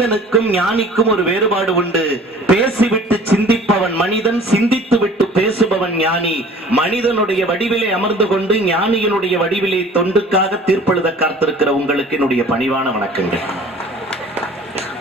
மனிதனுக்கும் ஞானிக்கும் ஒரு வேறுபாடு உண்டு. பேசிவிட்டு சிந்திப்பவன் மனிதன் சிந்தித்து விட்டு பேசுபவன் ஞானி. மனிதனுடைய வடிவிலே அமர்ந்து கொண்டு ஞானியினுடைய வடிவிலே தொண்டுக்காக தீர்ப்பெழுத காத்திருக்கிற உங்களுக்கு என்னுடைய பணிவான வணக்கங்கள்.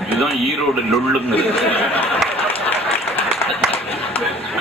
இதுதான் ஈரோடு லொள்ளுங்கிறது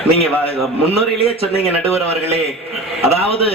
நீங்க முன்னுரையிலேயே சொன்னீங்க நடுவர் அவர்களே. அதாவது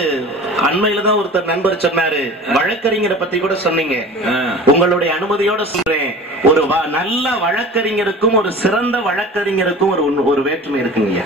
அண்மையில தான் ஒருத்தர் நண்பர் சொன்னாரு. வழக்கறிஞரை பத்தி கூட சொன்னீங்க. உங்களுடைய அனுமதியோட சொல்றேன். ஒரு நல்ல வழக்கறிஞருக்கும் ஒரு சிறந்த வழக்கறிஞருக்கும் ஒரு ஒரு வேற்றுமை இருக்குங்க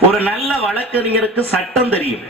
ஒரு நல்ல வழக்கறிஞருக்கு சட்டம் தெரியும்.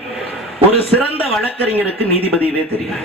ஒரு சிறந்த வழக்கறிஞருக்கு நீதிபதியவே தெரியும்.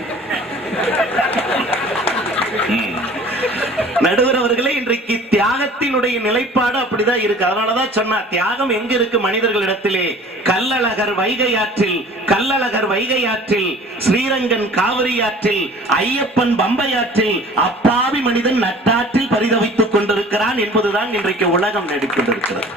நடுவர் அவர்களே இன்றைக்கு தியாகத்தினுடைய நிலைப்பாடு அப்படிதான் இருக்கு. அதனாலதான் சொன்னா தியாகம் எங்க இருக்கு மனிதர்களிடத்திலே? கல்லழகர் வைகை ஆற்றில் கல்லழகர் வைகை ஆற்றில் ஸ்ரீரங்கன் காவிரி ஆற்றில் ஐயப்பன் பம்பை ஆற்றில் அப்பாவி மனிதன் நட்டாற்றில் பரிதவித்துக் கொண்டிருக்கிறான் என்பதுதான் இன்றைக்கு உலகம் நடிக்கொண்டிருக்கிறது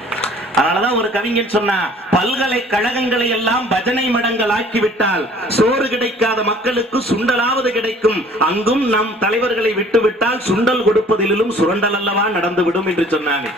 அதனாலதான் ஒரு கவிஞன் சொன்னா பல்கலைக்கழகங்களை எல்லாம் பஜனை மடங்கள் ஆக்கிவிட்டால் சோறு கிடைக்காத மக்களுக்கு சுண்டலாவது கிடைக்கும். அங்கும் நம் தலைவர்களை விட்டுவிட்டால் சுண்டல் கொடுப்பதிலும் சுரண்டல் அல்லவா நடந்துவிடும் என்று சொன்னாங்க.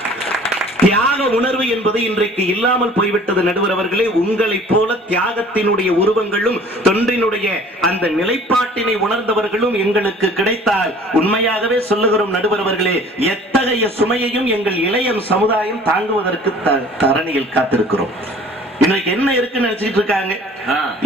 தியாக உணர்வு என்பது இன்றைக்கு இல்லாமல் போய்விட்டது நடுவர் அவர்களே. உங்களைப் போல தியாகத்தினுடைய உருவங்களும் தொன்றினுடைய அந்த நிலைப்பாட்டினை உணர்ந்தவர்களும் எங்களுக்கு கிடைத்தால் உண்மையாகவே சொல்லுகிறோம் நடுவர் அவர்களே எத்தகைய சுமையையும் எங்கள் இளைய சமுதாயம் தாங்குவதற்கு த- தரணியில் காத்திருக்கிறோம். இன்றைக்கு என்ன இருக்குன்னு நினைச்சிட்டு இருக்காங்க.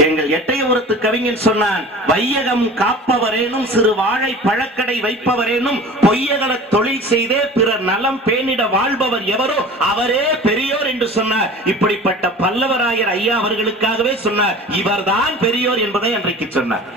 எங்கள் எட்டயபுரத்து கவிஞன் சொன்னான் வையகம் காப்பவரேனும் சிறு வாழை பழக்கடை வைப்பவரேனும் பொய்யகல தொழில் செய்தே பிறர் நலம் பேணிட வாழ்பவர் எவரோ அவரே பெரியோர் என்று சொன்னார். இப்படிப்பட்ட பல்லவராயர் ஐயா அவர்களுக்காகவே சொன்னார் இவர்தான் பெரியோர் என்பதை அன்றைக்கு சொன்னார்.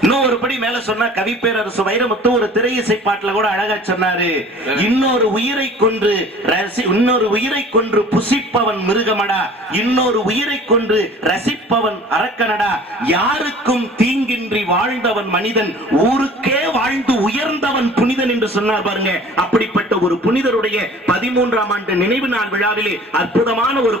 இன்னும் ஒரு படி மேல சொன்னா கவிப்பேரரசு வைரமுத்து ஒரு திரை இசை பாட்டுல கூட அழகா சொன்னாரு. இன்னொரு உயிரை கொன்று ரசி இன்னொரு உயிரை கொன்று புசிப்பவன் மிருகமடா. இன்னொரு உயிரை கொன்று ரசிப்பவன் அரக்கனடா. யாருக்கும் தீங்கின்றி வாழ்ந்தவன் மனிதன் ஊருக்கே வாழ்ந்து உயர்ந்தவன் புனிதன் என்று சொன்னார் பாருங்க. அப்படிப்பட்ட ஒரு புனிதருடைய பதிமூன்றாம் ஆண்டு நினைவு நாள் விழாவிலே அற்புதமான ஒரு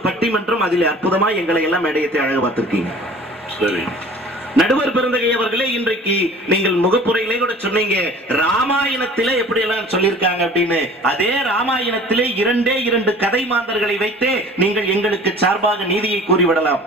பட்டிமன்றம் அதிலே அற்புதமா எங்களை எல்லாம் இடையத்தை அழகு பார்த்திருக்கீங்க. சரி. நடுவர் பிறந்தகை அவர்களே இன்றைக்கு நீங்கள் முகப்புரையிலே கூட சொன்னீங்க ராமாயணத்திலே எப்படி எல்லாம் சொல்லியிருக்காங்க அப்படின்னு. அதே ராமாயணத்திலே இரண்டே இரண்டு கதை மாந்தர்களை வைத்தே நீங்கள் எங்களுக்கு சார்பாக நீதியை கூறிவிடலாம்.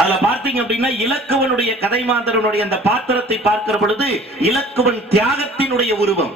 அதுல பார்த்தீங்க அப்படின்னா இலக்குவனுடைய கதை மாந்தரனுடைய அந்த பாத்திரத்தை பார்க்கிற பொழுது இலக்குவன் தியாகத்தினுடைய உருவம்.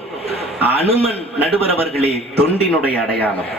அனுமன் நடுவர் அவர்களே தொண்டினுடைய அடையாளம்.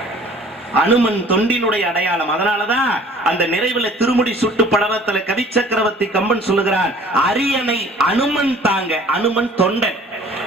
அனுமன் தொண்டினுடைய அடையாளம். அதனாலதான் அந்த நிறைவுல திருமுடி சுட்டு படலத்துல கவி சக்கரவர்த்தி கம்பன் சொல்லுகிறான் அரியணை அனுமன் தாங்க அனுமன் தொண்டன்.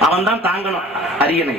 அவன் தான் தாங்கணும் அரியணை.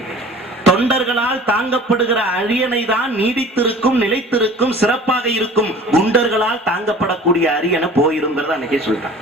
தொண்டர்களால் தாங்கப்படுகிற அரியணை தான் நீடித்திருக்கும் நிலைத்திருக்கும் சிறப்பாக இருக்கும். குண்டர்களால் தாங்கப்படக்கூடிய அரியணை போயிருங்கிறத அன்னைக்கே சொல்றான்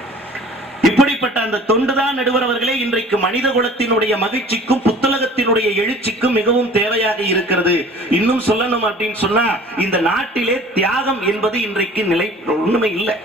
அப்படிப்பட்ட அந்த தொண்டுதான் நடுவர் அவர்களே இன்றைக்கு மனித குலத்தினுடைய மகிழ்ச்சிக்கும் புத்தலகத்தினுடைய எழுச்சிக்கும் மிகவும் தேவையாக இருக்கிறது. இன்னும் சொல்லணும் அப்படின்னு சொன்னா இந்த நாட்டிலே தியாகம் என்பது இன்றைக்கு நிலை ஒண்ணுமே இல்லை.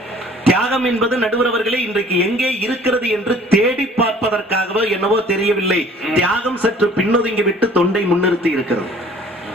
தியாகம் என்பது நடுவரவர்களே இன்றைக்கு எங்கே இருக்கிறது என்று தேடி பார்ப்பதற்காகவோ என்னவோ தெரியவில்லை. தியாகம் சற்று பின்னொதுங்கி விட்டு தொண்டை முன்னிறுத்தி இருக்கிறது.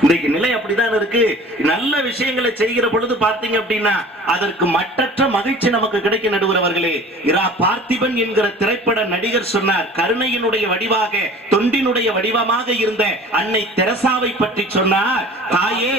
இன்றைக்கு நிலை அப்படிதான் இருக்கு. நல்ல விஷயங்களை செய்கிற பொழுது பார்த்தீங்க அப்படின்னா அதற்கு மற்றற்ற மகிழ்ச்சி நமக்கு கிடைக்க நடுகிறவர்களே இரா பார்த்திபன் என்கிற திரைப்பட நடிகர் சொன்னார் கருணையினுடைய வடிவாக தொண்டினுடைய வடிவமாக இருந்த அன்னை தெரசாவை பற்றி சொன்னார். தாயே.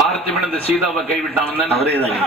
பார்த்திபன் இந்த சீதாவை கைவிட்டான் அவரே தான்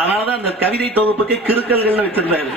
அதனாலதான் அந்த கவிதை தொகுப்புக்கு கிறுக்கல்கள்னு வச்சிருந்தாரு.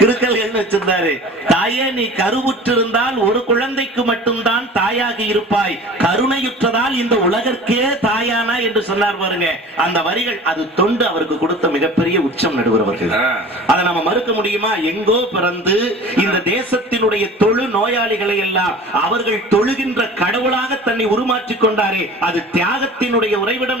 கிறுக்கல்கள்னு வச்சிருந்தாரு. தாயே நீ கருவுற்றிருந்தால் ஒரு குழந்தைக்கு மட்டும்தான் தாயாகி இருப்பாய். கருணையுற்றதால் இந்த உலகற்கே தாயானா என்று சொன்னார் பாருங்க. அந்த வரிகள் அது தொண்டு அவருக்கு கொடுத்த மிகப்பெரிய உச்சம் நடுகிறவர்கள் ஆ. அதை நம்ம மறுக்க முடியுமா? எங்கோ பிறந்து இந்த தேசத்தினுடைய தொழு நோயாளிகளை எல்லாம் அவர்கள் தொழுகின்ற கடவுளாக தன்னை உருமாற்றிக் கொண்டாரே. அது தியாகத்தினுடைய உறைவிடம்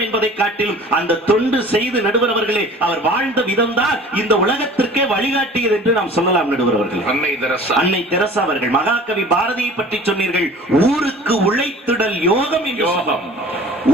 என்பதை காட்டிலும் அந்த தொண்டு செய்து நடுவரவர்களே அவர் வாழ்ந்த விதம்தான் இந்த உலகத்திற்கே வழிகாட்டியது என்று நாம் சொல்லலாம் நடுவரவர்கள். அன்னை தெரசா. அன்னை தெரசா அவர்கள் மகாகவி பாரதியை பற்றி சொன்னீர்கள் ஊருக்கு உழைத்திடல் யோகம் யோகம்.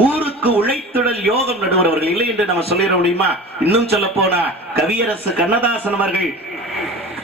ஊருக்கு உழைத்திடல் யோகம் நடுவர் அவர்கள் இல்லை என்று நம்ம சொல்லிட முடியுமா? இன்னும் சொல்ல போனா கவியரசு கண்ணதாசன் அவர்கள்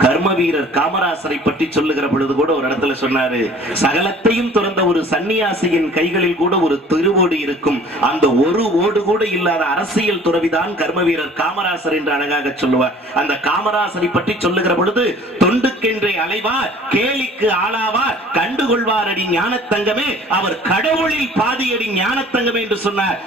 கர்ம வீரர் காமராசரை பற்றி சொல்லுகிற பொழுது கூட ஒரு இடத்துல சொன்னாரு சகலத்தையும் துறந்த ஒரு சன்னியாசியின் கைகளில் கூட ஒரு திருவோடு இருக்கும். அந்த ஒரு ஓடு கூட இல்லாத அரசியல் துறவிதான் கர்ம வீரர் காமராசர் என்று அழகாக சொல்லுவார். அந்த காமராசரை பற்றி சொல்லுகிற பொழுது தொண்டுக்கென்றே அலைவார் கேலிக்கு ஆளாவார் கண்டுகொள்வாரடி ஞானத்தங்கமே. அவர் கடவுளில் பாதியடி ஞானத்தங்கமே என்று சொன்னார்.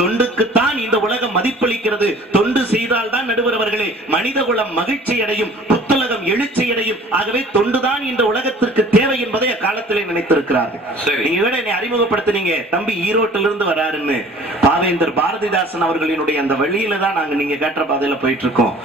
தொண்டுக்குத்தான் இந்த உலகம் மதிப்பளிக்கிறது. தொண்டு செய்தால் தான் நடுவர் அவர்களே மனித குலம் மகிழ்ச்சி அடையும் புத்தலகம் எழுச்சி அடையும். ஆகவே தொண்டுதான் இந்த உலகத்திற்கு தேவை என்பதை அக்காலத்திலே நினைத்திருக்கிறார்கள். நீங்க கூட என்னை அறிமுகப்படுத்தினீங்க. தம்பி ஈரோட்டில இருந்து வராருன்னு. பாவேந்தர் பாரதிதாசன் அவர்களினுடைய அந்த வழியில தான் நாங்க நீங்க கேட்ட பாதையில போயிட்டு இருக்கோம்.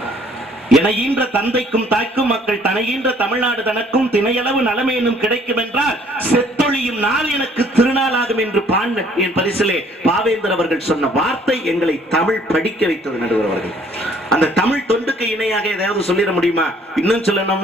என தந்தைக்கும் தாய்க்கும் மக்கள் தனையின்ற தமிழ்நாடு தனக்கும் திணையளவு நலமை என்னும் கிடைக்கும் என்றால் செத்தொழியும் நாள் எனக்கு திருநாளாகும் என்று பாண்ட என் பரிசிலே பாவேந்தர் அவர்கள் சொன்ன வார்த்தை எங்களை தமிழ் படிக்க வைத்தது நடுவர் அவர்கள். அந்த தமிழ் தொண்டுக்கு இணையாக ஏதாவது சொல்லிட முடியுமா? இன்னும் சொல்லணும்?